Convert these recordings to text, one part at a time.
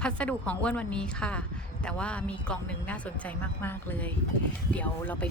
พัสดุของอ้วนวันนี้ค่ะ แต่ว่ามีกล่องหนึ่งน่าสนใจมาก ๆ เลย เดี๋ยวเราไป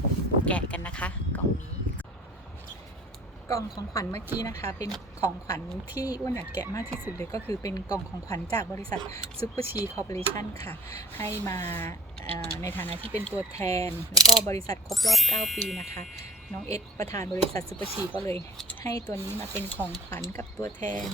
แกะกันนะคะ กล่องนี้ กล่องของขวัญเมื่อกี้นะคะ เป็นของขวัญที่อ้วนอยากแกะมากที่สุดเลยก็คือเป็นกล่องของขวัญจากบริษัทซูเปอร์ชีคอร์ปอเรชันค่ะ ให้มาในฐานะที่เป็นตัวแทน แล้วก็บริษัทครบรอบ 9 ปีนะคะ น้องเอสประธานบริษัทซูเปอร์ชีก็เลย ให้ตัวนี้มาเป็นของขวัญกับตัวแทน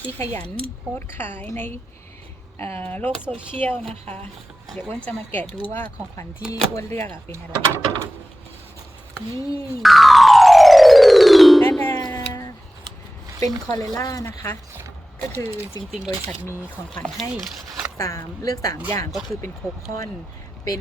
ที่ขยันโพสต์ขายใน โลกโซเชียลนะคะ เดี๋ยวอ้วนจะมาแกะดูว่าของขวัญที่อ้วนเลือกอะเป็นอะไร นี่นานาเป็นคอเลล่านะคะ ก็คือจริงๆ บริษัทมีของขวัญให้สามเลือก3อย่างก็คือเป็นโคคอน เป็น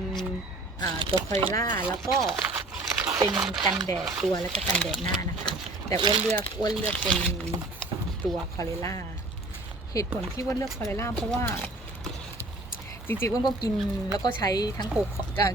ตัวคอเลล่าแล้วก็เป็นกันแดดตัวแล้วก็กันแดดหน้านะคะ แต่อ้วนเลือกอ้วนเลือกเป็นตัวคอเลล่า เหตุผลที่อ้วนเลือกคอเลล่าเพราะว่า จริงๆอ้วนก็กินแล้วก็ใช้ทั้งโค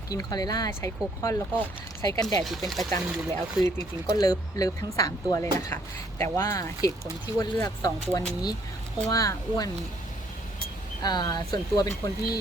กินคอเลล่าใช้โคคอน แล้วก็ใช้กันแดดอยู่เป็นประจำอยู่แล้ว คือจริงๆก็เลิฟเลิฟทั้ง 3 ตัวเลยนะคะ แต่ว่าเหตุผลที่อ้วนเลือก 2 ตัวนี้ เพราะว่าอ้วนส่วนตัวเป็นคนที่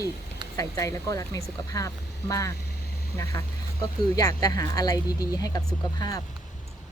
ใส่ใจแล้วก็รักในสุขภาพมากนะคะ ก็คืออยากจะหาอะไรดีๆ ให้กับสุขภาพ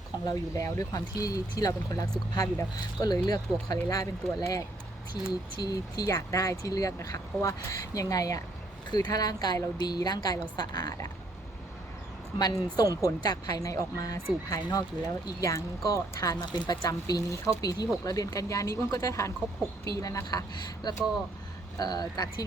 ของเราอยู่แล้ว ด้วยความที่ที่เราเป็นคนรักสุขภาพอยู่แล้ว ก็เลยเลือกตัวคอเลล่าเป็นตัวแรก ที่ที่ที่อยากได้ที่เลือกนะคะ เพราะว่ายังไงอะคือถ้าร่างกายเราดีร่างกายเราสะอาดอะมันส่งผลจากภายในออกมาสู่ภายนอกอยู่แล้วอีกอย่างก็ทานมาเป็นประจำปีนี้เข้าปีที่ 6 แล้วเดือนกันยานี้อ้วนก็จะทานครบ 6 ปีแล้วนะคะ แล้วก็ จากที่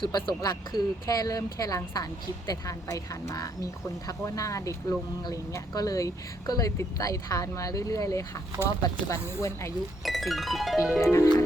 จุดประสงค์หลักคือแค่เริ่มแค่ล้างสารพิษแต่ทานไปทานมา มีคนทักว่าหน้าเด็กลงอะไรเงี้ยก็เลยก็เลยติดใจทานมาเรื่อย ๆ เลยค่ะ เพราะว่าปัจจุบันนี้อ้วนอายุ 40 ปีแล้วนะคะ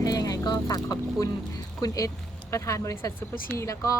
ถ้ายังไงก็ฝากขอบคุณคุณเอสประธานบริษัทซูเปอร์ชีแล้วก็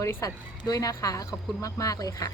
บริษัทด้วยนะคะ ขอบคุณมาก ๆ เลยค่ะ